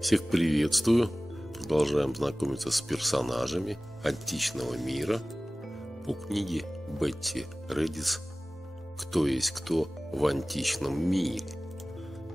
Всех приветствую. Продолжаем знакомиться с персонажами античного мира по книге Бетти Редис «Кто есть кто в античном мире»,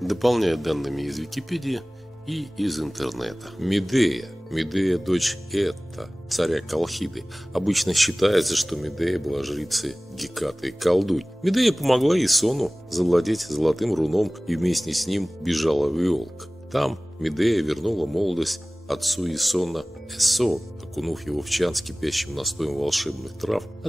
дополняя данными из Википедии и из интернета. Медея. Медея – дочь Этта, царя Колхиды. Обычно считается, что Медея была жрицей Гекаты и колдунь. Медея помогла Исону завладеть золотым руном и вместе с ним бежала в Иолк. Там Медея вернула молодость отцу Исона Эсо, окунув его в чан с кипящим настоем волшебных трав, а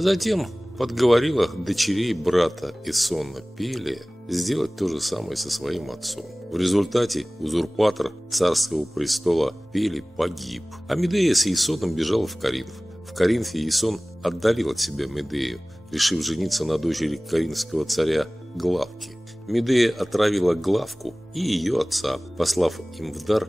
затем подговорила дочерей брата Исона Пелия сделать то же самое со своим отцом. В результате узурпатор царского престола Пели погиб, а Медея с Исоном бежала в Каринф. В Каринфе Исон отдалил от себя Медею, решив жениться на дочери каринского царя Главки. Медея отравила Главку и ее отца, послав им в дар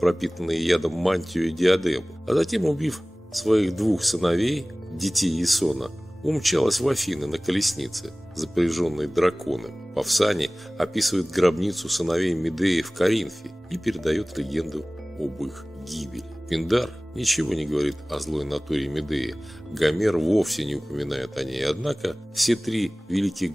пропитанные ядом мантию и диадему, а затем, убив своих двух сыновей, детей Исона, умчалась в Афины на колеснице, запряженной драконом. Павсани описывает гробницу сыновей Медеи в Каринфе и передает легенду об их гибели. Пиндар ничего не говорит о злой натуре Медеи. Гомер вовсе не упоминает о ней. Однако все три великих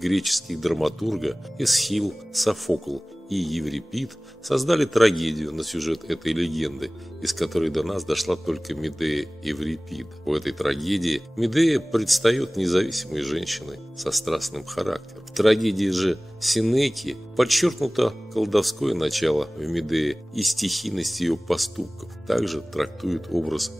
греческих драматурга Эсхил, Софокл и Еврипид создали трагедию на сюжет этой легенды, из которой до нас дошла только Медея Еврипида. В этой трагедии Медея предстает независимой женщиной со страстным характером. В трагедии же Синеки подчеркнуто колдовское начало в Медее и стихийность ее поступков. Также трактует образ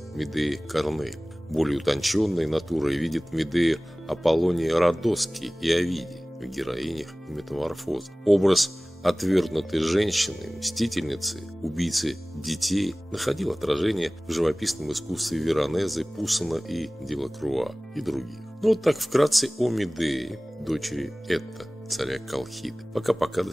Медеи Корнель. Более утонченной натурой видит Медея Аполлония Родоский и Овидий в героинях метаморфоз. Образ отвергнутой женщины, мстительницы, убийцы детей, находил отражение в живописном искусстве Веронезы, Пусана и Делакруа и других. Ну вот так вкратце о Медее, дочери Этта, царя Колхиды. Пока-пока, до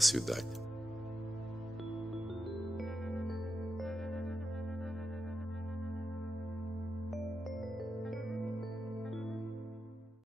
свидания.